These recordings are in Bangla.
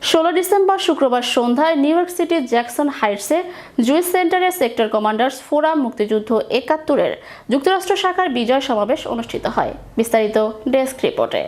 ষোলো ডিসেম্বর শুক্রবার সন্ধ্যায় নিউ ইয়র্ক সিটির জ্যাকসন হাইটসে জুইস সেন্টারে সেক্টর কমান্ডার্স ফোরাম মুক্তিযুদ্ধ একাত্তরের যুক্তরাষ্ট্র শাখার বিজয় সমাবেশ অনুষ্ঠিত হয়। বিস্তারিত ডেস্ক রিপোর্টে।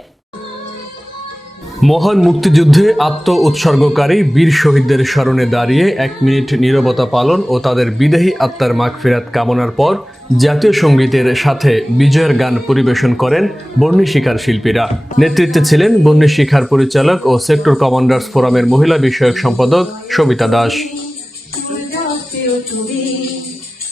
মহান মুক্তিযুদ্ধে আত্ম উৎসর্গকারী বীর শহীদদের স্মরণে দাঁড়িয়ে এক মিনিট নীরবতা পালন ও তাদের বিদেহী আত্মার মাগফিরাত কামনার পর জাতীয় সঙ্গীতের সাথে বিজয়ের গান পরিবেশন করেন বর্ণী শিখার শিল্পীরা। নেতৃত্বে ছিলেন বর্ণী শিখার পরিচালক ও সেক্টর কমান্ডার্স ফোরামের মহিলা বিষয়ক সম্পাদক সবিতা দাস।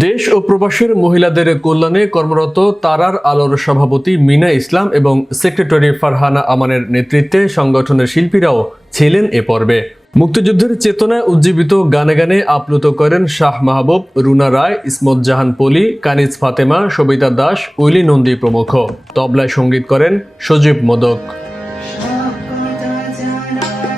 দেশ ও প্রবাসের মহিলাদের কল্যাণে কর্মরত তারার আলোর সভাপতি মিনা ইসলাম এবং সেক্রেটারি ফারহানা আমানের নেতৃত্বে সংগঠনের শিল্পীরাও ছিলেন এ পর্বে। মুক্তিযুদ্ধের চেতনায় উজ্জীবিত গানে গানে আপ্লুত করেন শাহ মাহবুব, রুনা রায়, ইসমত জাহান পলি, কানিজ ফাতেমা, সবিতা দাস, উইলি নন্দী প্রমুখ। তবলায় সংগীত করেন সজীব মোদক।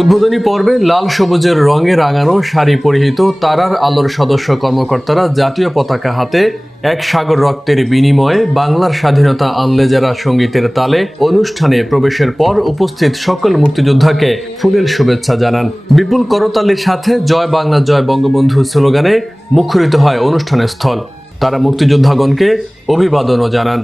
উদ্বোধনী পর্বে লাল সবুজের রঙে রাঙানো শাড়ি পরিহিত তারার আলোর সদস্য কর্মকর্তারা জাতীয় পতাকা হাতে এক সাগর রক্তের বিনিময়ে বাংলার স্বাধীনতা আনলে যারা সঙ্গীতের তালে অনুষ্ঠানে প্রবেশের পর উপস্থিত সকল মুক্তিযোদ্ধাকে ফুলের শুভেচ্ছা জানান। বিপুল করতালির সাথে জয় বাংলা, জয় বঙ্গবন্ধু স্লোগানে মুখরিত হয় অনুষ্ঠানের স্থল। তারা মুক্তিযোদ্ধাগণকে অভিবাদনও জানান।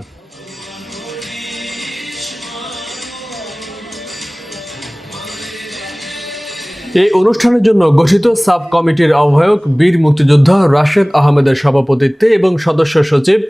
এই অনুষ্ঠানের জন্য গঠিত সাব কমিটির আহ্বায়ক বীর মুক্তিযোদ্ধা রাশেদ আহমেদের সভাপতিত্বে এবং সদস্য সচিব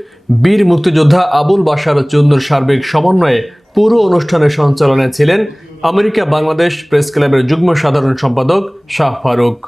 বীর মুক্তিযোদ্ধা আবুল বাসার চুন্নুর সার্বিক সমন্বয়ে পুরো অনুষ্ঠানের সঞ্চালনে ছিলেন আমেরিকা বাংলাদেশ প্রেস ক্লাবের যুগ্ম সাধারণ সম্পাদক শাহ ফারুক।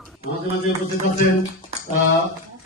মাঝে উপস্থিত আছেন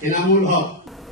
এনামুল হক।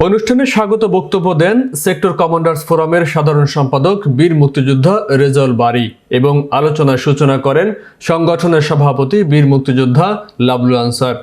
অনুষ্ঠানে স্বাগত বক্তব্য দেন সেক্টর কমান্ডার্স ফোরামের সাধারণ সম্পাদক বীর মুক্তিযোদ্ধা রেজাউল বারি এবং আলোচনার সূচনা করেন সংগঠনের সভাপতি বীর মুক্তিযোদ্ধা লাবলু আনসার।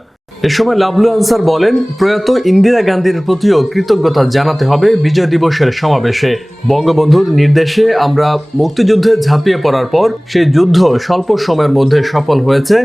এ সময় লাবলু আনসার বলেন, প্রয়াত ইন্দিরা গান্ধীর প্রতিও কৃতজ্ঞতা জানাতে হবে বিজয় দিবসের সমাবেশে। বঙ্গবন্ধুর নির্দেশে আমরা মুক্তিযুদ্ধে ঝাঁপিয়ে পড়ার পর সেই যুদ্ধ স্বল্প সময়ের মধ্যে সফল হয়েছে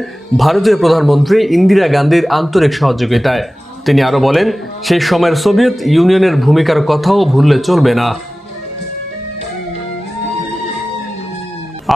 ভারতীয় প্রধানমন্ত্রী ইন্দিরা গান্ধীর আন্তরিক সহযোগিতায়। তিনি আরও বলেন, সেই সময়ের সোভিয়েত ইউনিয়নের ভূমিকার কথাও ভুললে চলবে না।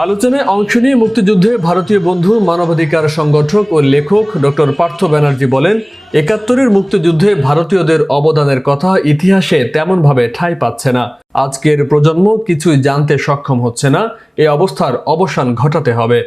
আলোচনায় অংশ নিয়ে মুক্তিযুদ্ধে ভারতীয় বন্ধু, মানবাধিকার সংগঠক ও লেখক ডক্টর পার্থ ব্যানার্জি বলেন, একাত্তরের মুক্তিযুদ্ধে ভারতীয়দের অবদানের কথা ইতিহাসে তেমনভাবে ঠাঁই পাচ্ছে না। আজকের প্রজন্ম কিছুই জানতে সক্ষম হচ্ছে না, এ অবস্থার অবসান ঘটাতে হবে।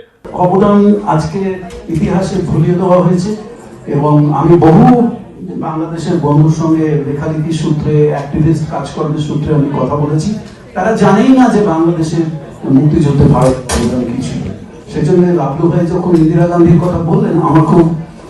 অবদান আজকে ইতিহাসে ভুলিয়ে দেওয়া হয়েছে এবং আমি বহু বাংলাদেশের বন্ধুর সঙ্গে লেখালেখির সূত্রে অ্যাক্টিভিস্ট কাজকর্মের সূত্রে আমি কথা বলেছি। তারা জানেই না যে বাংলাদেশের মুক্তিযুদ্ধে ভারত অবদান কি ছিল। সেজন্য লাভলু ভাই যখন ইন্দিরা গান্ধীর কথা বললেন, আমার খুব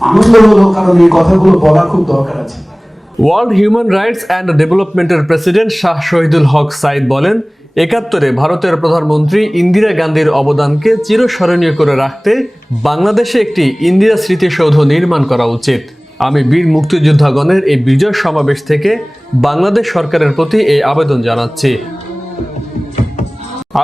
আনন্দ হলো, কারণ এই কথাগুলো বলা খুব দরকার আছে। ওয়ার্ল্ড হিউম্যান রাইটস অ্যান্ড ডেভেলপমেন্টের প্রেসিডেন্ট শাহ শহীদুল হক সাইদ বলেন, একাত্তরে ভারতের প্রধানমন্ত্রী ইন্দিরা গান্ধীর অবদানকে চিরস্মরণীয় করে রাখতে বাংলাদেশে একটি ইন্দিরা স্মৃতিসৌধ নির্মাণ করা উচিত। আমি বীর মুক্তিযোদ্ধাগণের এই বিজয় সমাবেশ থেকে বাংলাদেশ সরকারের প্রতি এই আবেদন জানাচ্ছি।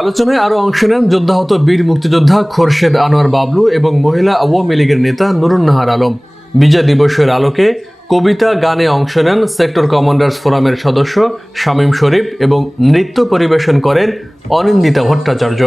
আলোচনায় আরও অংশ নেন যোদ্ধাহত বীর মুক্তিযোদ্ধা খোরশেদ আনোয়ার বাবলু এবং মহিলা আওয়ামী লীগের নেতা নুরুন্নাহার আলম। বিজয় দিবসের আলোকে কবিতা গানে অংশ নেন সেক্টর কমান্ডার্স ফোরামের সদস্য শামীম শরীফ এবং নৃত্য পরিবেশন করেন অনিন্দিতা ভট্টাচার্য।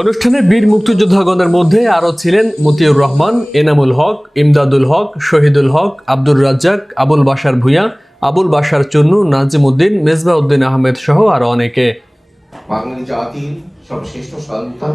অনুষ্ঠানে বীর মুক্তিযোদ্ধাগণের মধ্যে আরও ছিলেন মতিউর রহমান, এনামুল হক, ইমদাদুল হক, শহীদুল হক, আব্দুর রাজ্জাক, আবুল বাশার ভূঁইয়া, আবুল বাশার চুন্নু নাজিম উদ্দিন মেজবা উদ্দিন আহমেদ সহ আরও অনেকে। বাঙালি জাতির সর্বশ্রেষ্ঠ সন্তান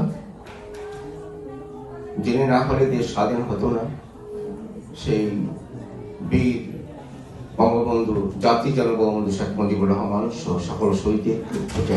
যিনি না হলে দেশ স্বাধীন হতো না। সেই বীর বঙ্গবন্ধু, জাতি জন বঙ্গবন্ধু শেখ মুজিবুর রহমান সহ সকল প্রতি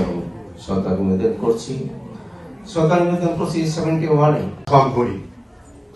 আমি শ্রদ্ধা নিবেদন করছি। শ্রদ্ধা নিবেদন করছি সেভেন্টি ওয়ানে কম করি।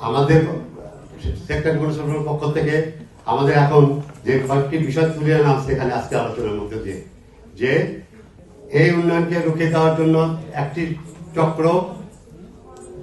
আমাদের সেক্টর কমিশনের পক্ষ থেকে আমাদের এখন যে কয়েকটি বিষয় তুলে আনা সেখানে আজকে আলোচনার মধ্যে দিয়ে, যে এই উন্নয়নকে রুখে দেওয়ার জন্য একটি চক্র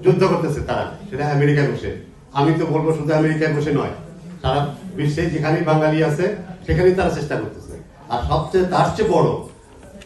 যুদ্ধ করতেছে তারা, সেটা আমেরিকায় বসে। আমি তো বলব শুধু আমেরিকায় বসে নয় সারা বিশ্বে যেখানেই বাঙালি আছে, সেখানেই তারা চেষ্টা করতেছে। আর সবচেয়ে, তার চেয়ে বড়,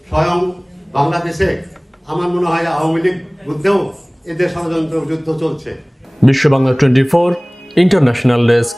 স্বয়ং বাংলাদেশে আমার মনে হয় আওয়ামী লীগ মধ্যেও এদের ষড়যন্ত্র যুদ্ধ চলছে। Bishwa Bangla twenty four, international desk.